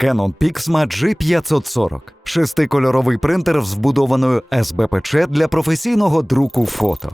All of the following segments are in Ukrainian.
Canon Pixma G540 – шестикольоровий принтер з вбудованою СБПЧ для професійного друку фото.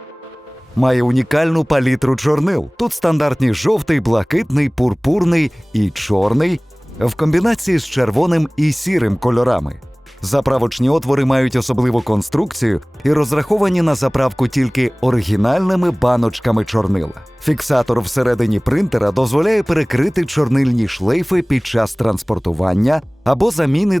Має унікальну палітру чорнил. Тут стандартні жовтий, блакитний, пурпурний і чорний в комбінації з червоним і сірим кольорами. Заправочні отвори мають особливу конструкцію і розраховані на заправку тільки оригінальними баночками чорнила. Фіксатор всередині принтера дозволяє перекрити чорнильні шлейфи під час транспортування або заміни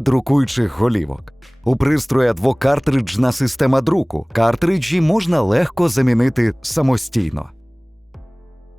друкуючих голівок. У пристрої двокартриджна система друку. Картриджі можна легко замінити самостійно.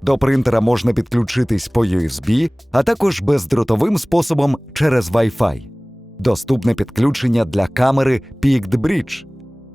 До принтера можна підключитись по USB, а також бездротовим способом через Wi-Fi. Доступне підключення для камери Picked Bridge.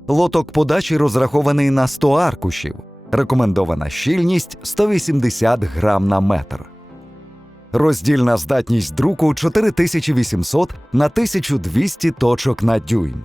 Лоток подачі розрахований на 100 аркушів. Рекомендована щільність 180 грам на метр. Роздільна здатність друку 4800 на 1200 точок на дюйм.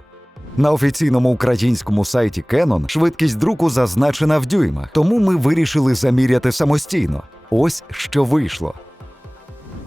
На офіційному українському сайті Canon швидкість друку зазначена в дюймах, тому ми вирішили заміряти самостійно. Ось що вийшло.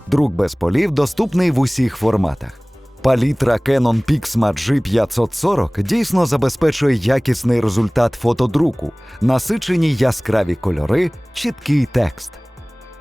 Друк без полів доступний в усіх форматах. Палітра Canon Pixma G540 дійсно забезпечує якісний результат фотодруку, насичені яскраві кольори, чіткий текст.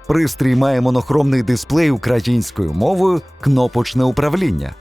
Пристрій має монохромний дисплей українською мовою, кнопочне управління.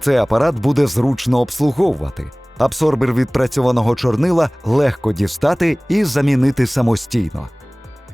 Цей апарат буде зручно обслуговувати. Абсорбер відпрацьованого чорнила легко дістати і замінити самостійно.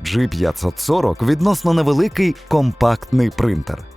G540 відносно невеликий компактний принтер.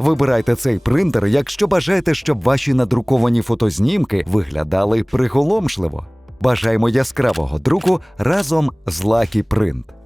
Вибирайте цей принтер, якщо бажаєте, щоб ваші надруковані фотознімки виглядали приголомшливо. Бажаємо яскравого друку разом з Lucky Print.